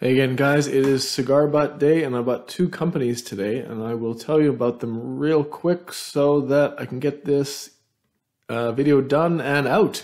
Hey again, guys, it is Cigar Butt Day, and I bought two companies today, and I will tell you about them real quick so that I can get this uh, video done and out.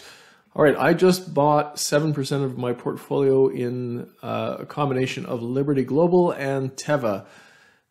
All right, I just bought 7% of my portfolio in uh, a combination of Liberty Global and Teva.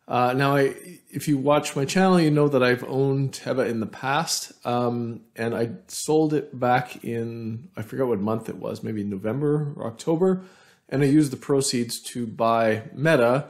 Uh, now, I, if you watch my channel, you know that I've owned Teva in the past, um, and I sold it back in, I forgot what month it was, maybe November or October and I used the proceeds to buy Meta,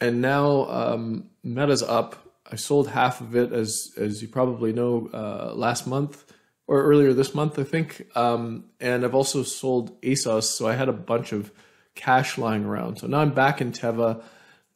and now um, Meta's up. I sold half of it, as as you probably know, uh, last month or earlier this month, I think. Um, and I've also sold ASOS, so I had a bunch of cash lying around. So now I'm back in Teva,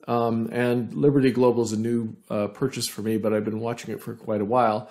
um, and Liberty Global is a new uh, purchase for me, but I've been watching it for quite a while.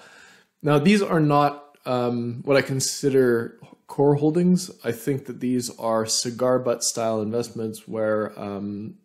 Now these are not um, what I consider core holdings. I think that these are cigar butt style investments where um,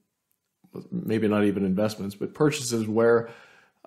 maybe not even investments, but purchases where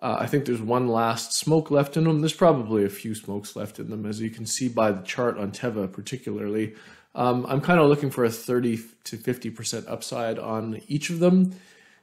uh, I think there's one last smoke left in them. There's probably a few smokes left in them, as you can see by the chart on Teva, particularly. Um, I'm kind of looking for a 30 to 50% upside on each of them.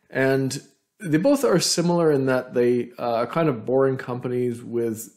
And they both are similar in that they uh, are kind of boring companies with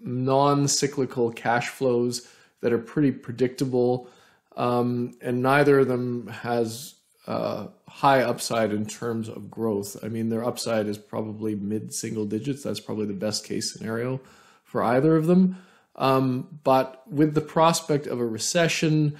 non cyclical cash flows that are pretty predictable, um, and neither of them has uh, high upside in terms of growth. I mean, their upside is probably mid single digits. That's probably the best case scenario for either of them. Um, but with the prospect of a recession,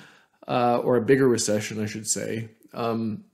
uh, or a bigger recession, I should say, um,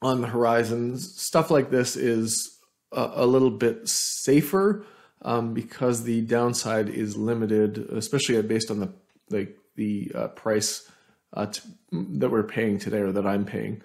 on the horizon, stuff like this is a, a little bit safer um, because the downside is limited, especially based on the the the uh, price uh, that we're paying today or that I'm paying.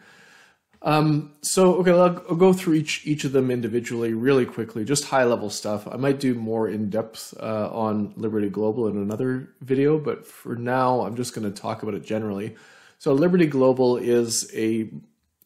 Um, so okay, I'll, I'll, go through each each of them individually really quickly, just high level stuff. I might do more in depth uh, on Liberty Global in another video, but for now, I'm just going to talk about it generally. So Liberty Global is a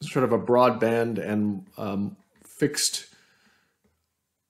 sort of a broadband and um, fixed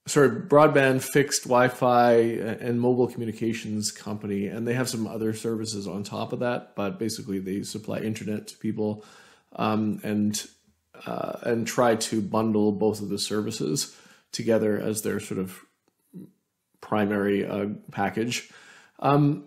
sort of broadband fixed Wi-Fi and mobile communications company, and they have some other services on top of that. But basically, they supply internet to people um, and uh, and try to bundle both of the services together as their sort of primary uh, package. Um,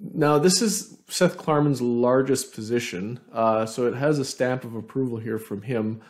now, this is Seth Klarman's largest position, uh, so it has a stamp of approval here from him.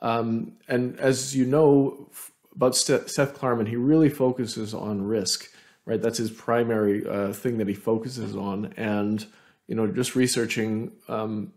Um, and as you know, about Seth Klarman, he really focuses on risk, right? That's his primary uh, thing that he focuses on. And, you know, just researching um,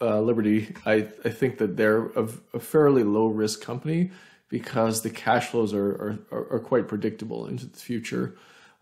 uh, Liberty, I, I think that they're a, a, fairly low risk company because the cash flows are, are, are quite predictable into the future.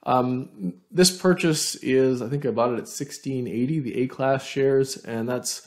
Um, this purchase is, I think I bought it at 1680, the A class shares, and that's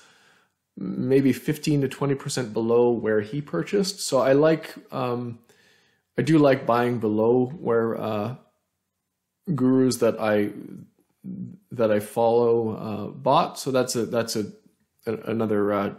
maybe 15 to 20% below where he purchased. So I like, um, I do like buying below where uh, gurus that I that I follow uh, bought. So that's a that's a, a another uh,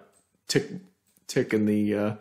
tick tick in the uh,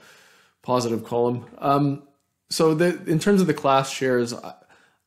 positive column. Um, so the, in terms of the class shares, I,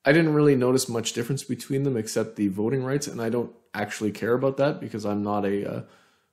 I didn't really notice much difference between them except the voting rights, and I don't actually care about that because I'm not a uh,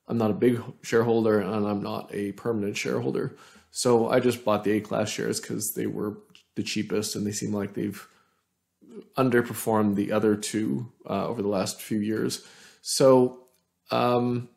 I'm not a big shareholder and I'm not a permanent shareholder. So I just bought the A class shares because they were the cheapest and they seem like they've underperformed the other two uh, over the last few years. So um,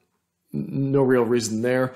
no real reason there.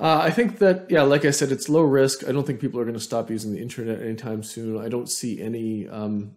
Uh, I think that, yeah, like I said, it's low risk. I don't think people are going to stop using the internet anytime soon. I don't see any um,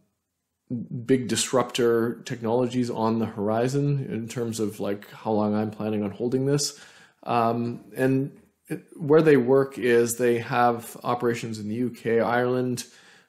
big disruptor technologies on the horizon in terms of like how long I'm planning on holding this. Um, and it, where they work is they have operations in the UK, Ireland,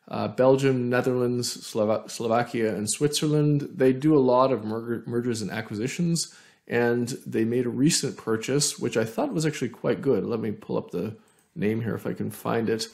uh, Belgium, Netherlands, Slova- Slovakia, and Switzerland. They do a lot of mer- mergers and acquisitions, and they made a recent purchase, which I thought was actually quite good. Let me pull up the name here if I can find it.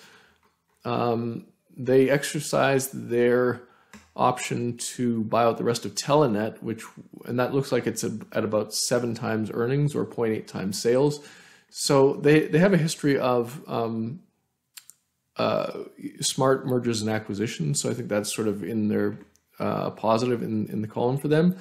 Um, they exercised their option to buy out the rest of Telenet, which and that looks like it's at about seven times earnings or 0.8 times sales. So they they have a history of um, uh, smart mergers and acquisitions. So I think that's sort of in their uh, positive in in the column for them.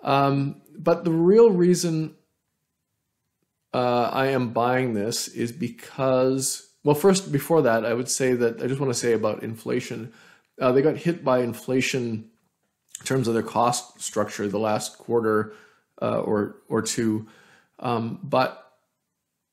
Um, but the real reason uh, I am buying this is because, well, first, before that, I would say that I just want to say about inflation. Uh, they got hit by inflation in terms of their cost structure the last quarter uh, or or two, um, but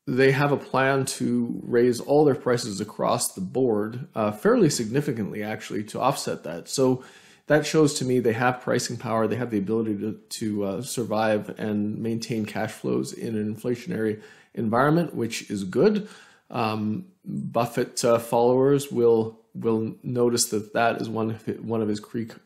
they have a plan to raise all their prices across the board uh, fairly significantly, actually, to offset that. So that shows to me they have pricing power, they have the ability to, to uh, survive and maintain cash flows in an inflationary environment, which is good. Um, Buffett uh, followers will will notice that that is one of his, one of his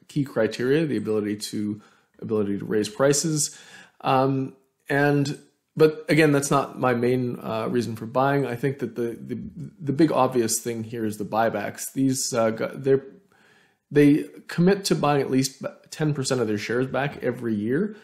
key criteria, the ability to ability to raise prices. Um, and but again, that's not my main uh, reason for buying. I think that the, the the big obvious thing here is the buybacks. These uh, they're they commit to buying at least 10% of their shares back every year.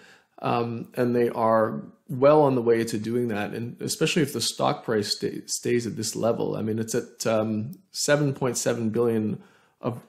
Um, and they are well on the way to doing that. And especially if the stock price stay, stays at this level. I mean, it's at um, 7.7 billion of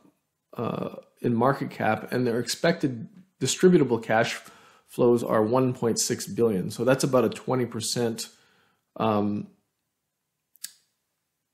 uh, in market cap, and their expected distributable cash flows are 1.6 billion. So that's about a 20%, um,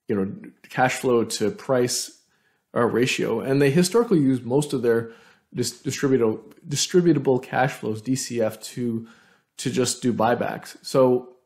you know, cash flow to price uh, ratio, and they historically use most of their dis- distributable distributable cash flows (DCF) to to just do buybacks. So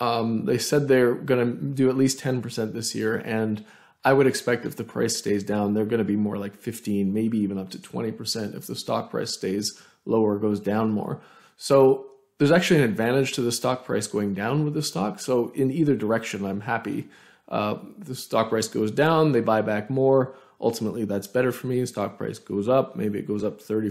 um, they said they're going to do at least ten percent this year, and I would expect if the price stays down, they're going to be more like fifteen, maybe even up to twenty percent if the stock price stays lower, goes down more. So there's actually an advantage to the stock price going down with the stock. So in either direction, I'm happy. Uh, the stock price goes down, they buy back more ultimately that's better for me. Stock price goes up, maybe it goes up 30,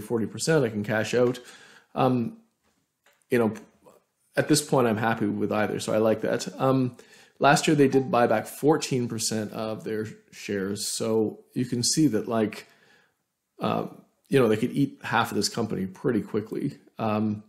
40%, I can cash out. Um, you know, at this point, I'm happy with either, so I like that. Um, last year, they did buy back 14% of their shares, so you can see that, like, um, you know, they could eat half of this company pretty quickly. Um,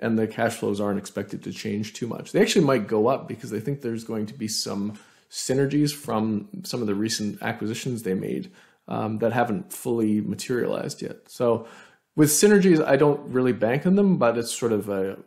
and the cash flows aren't expected to change too much. They actually might go up because they think there's going to be some synergies from some of the recent acquisitions they made um, that haven't fully materialized yet. So with synergies, I don't really bank on them, but it's sort of a,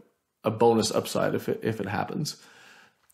a bonus upside if it, if it happens.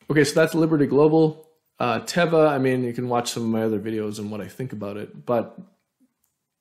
Okay, so that's Liberty Global. Uh, Teva, I mean, you can watch some of my other videos and what I think about it, but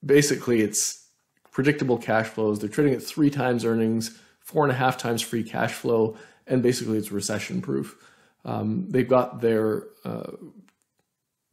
basically it's predictable cash flows. They're trading at three times earnings, four and a half times free cash flow, and basically it's recession proof. Um, they've got their uh,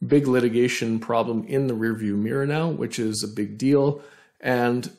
big litigation problem in the rearview mirror now, which is a big deal. And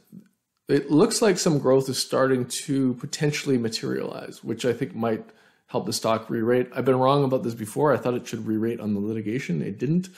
it looks like some growth is starting to potentially materialize, which I think might help the stock re-rate. I've been wrong about this before. I thought it should re-rate on the litigation. It didn't.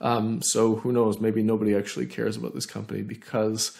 Um, so who knows? Maybe nobody actually cares about this company because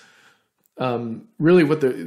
um, really what they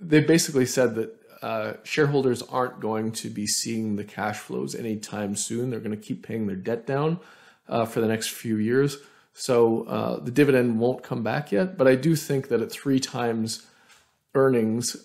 they basically said that uh, shareholders aren't going to be seeing the cash flows anytime soon. They're going to keep paying their debt down uh, for the next few years. So uh, the dividend won't come back yet. But I do think that at three times earnings,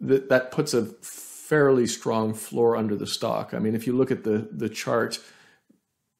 that, that puts a fairly strong floor under the stock. I mean, if you look at the, the chart,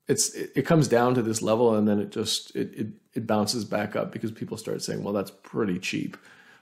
it's it, it comes down to this level and then it just it, it, it bounces back up because people start saying, well, that's pretty cheap.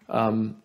Um,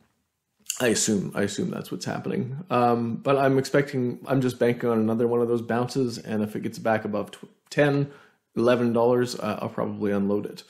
I assume I assume that's what's happening. Um, but I'm expecting I'm just banking on another one of those bounces, and if it gets back above 10 11 dollars, uh, I'll probably unload it.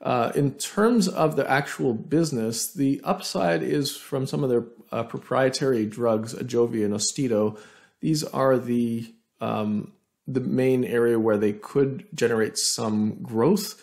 Uh, in terms of the actual business, the upside is from some of their uh, proprietary drugs, Ajovy and Austedo. These are the um, the main area where they could generate some growth.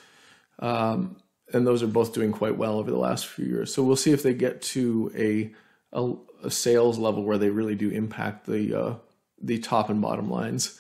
Um, and those are both doing quite well over the last few years. So we'll see if they get to a a, a sales level where they really do impact the uh, the top and bottom lines.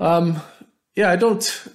Um, yeah, I don't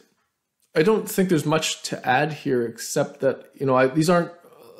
I don't think there's much to add here except that you know I, these aren't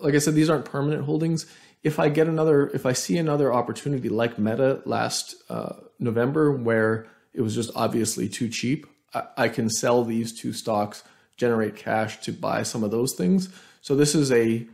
like I said these aren't permanent holdings. If I get another, if I see another opportunity like Meta last uh, November where it was just obviously too cheap, I, I can sell these two stocks generate cash to buy some of those things. So this is a,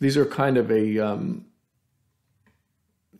these are kind of a, um,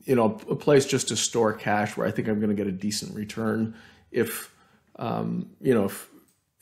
you know, a place just to store cash where I think I'm going to get a decent return if, um, you know, if,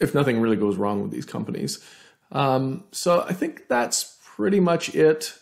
if nothing really goes wrong with these companies. Um, so I think that's pretty much it.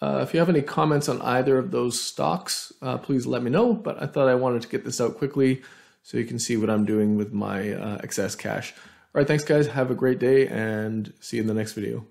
Uh, if you have any comments on either of those stocks, uh, please let me know. But I thought I wanted to get this out quickly so you can see what I'm doing with my uh, excess cash. All right, thanks guys. Have a great day and see you in the next video.